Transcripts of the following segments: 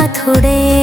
నాథుడే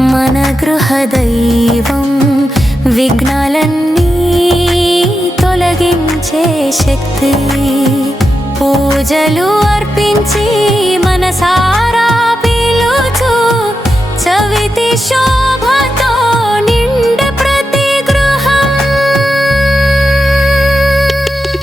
మన గృహదైవం విఘ్నాలన్నీ తొలగించే శక్తి. పూజలు అర్పించి మన సారా పిలుచు. చవితి శోభతో నిండు ప్రతి గృహం.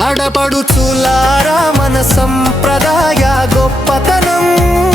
అడపడుచులారా మన సంప్రదాయ గొప్పతనం.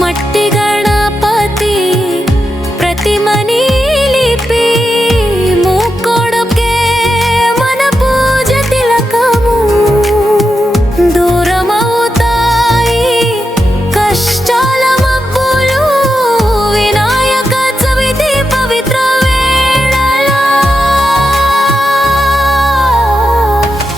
मट्टी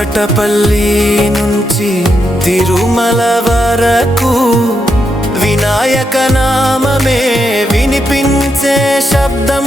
కటపల్లి నుంచి తిరుమల వరకు వినాయక నామమే వినిపించే శబ్దం.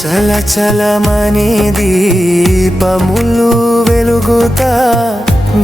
చలచలమనే దీపములు వెలుగుతా.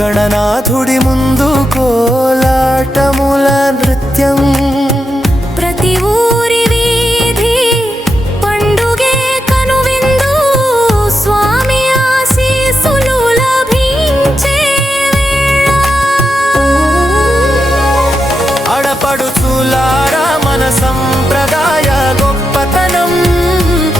గణనాథుడి ముందు కోలాటముల నృత్యం.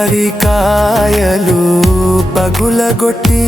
పరికాయలు పగులగొట్టి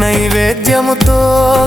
నైవేద్యముతో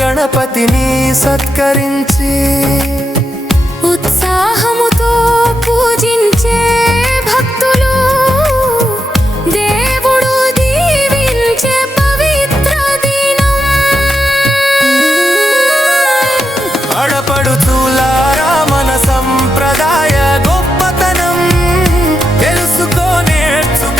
గణపతిని సత్కరించి ఉత్సాహముతో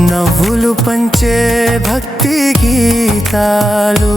నవ్వులు పంచే భక్తి గీతాలు.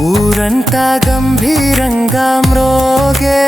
ఊరంతా గంభీరంగా మ్రోగే.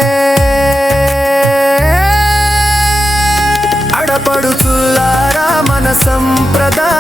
అడపడుచుల్లారా మన సంప్రదా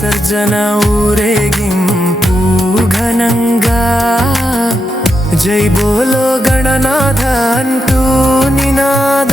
విసర్జన ఊరేగింపు ఘనంగా. జై బోలో గణనాథ అంటూ నినాద